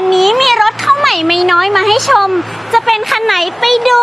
ันนี้มีรถเข้าใหม่ไม่น้อยมาให้ชม จะเป็นคันไหนไปดู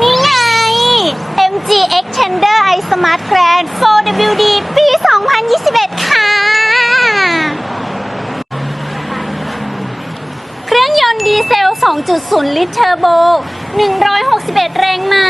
นี่ไง MG Extender i Smart Grand 4WD ปี 2021 ค่ะ เครื่องยนต์ดีเซล 2.0 ลิตรเทอร์โบ 161 แรงม้า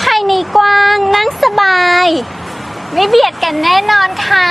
ภายในกว้างนั่งสบาย ไม่เบียดกันแน่นอนค่ะ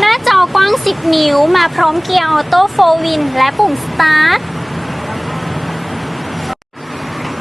หน้าจอกว้าง 10 นิ้วมาพร้อมเกียร์ออโต้โฟวิน และปุ่มสตาร์ท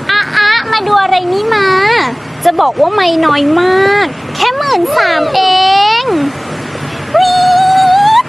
อะอะมาดูอะไรนี่มา จะบอกว่าไม่น้อยมาก แค่หมื่นสามเองวีด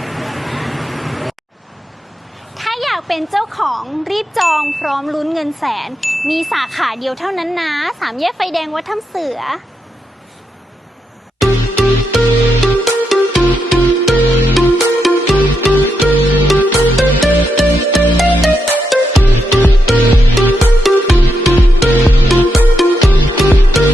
ถ้าอยาก เป็นเจ้าของรีบจองพร้อมลุ้นเงินแสน มีสาขาเดียวเท่านั้นนะ สามแยกไฟแดงวัดถ้ำเสือ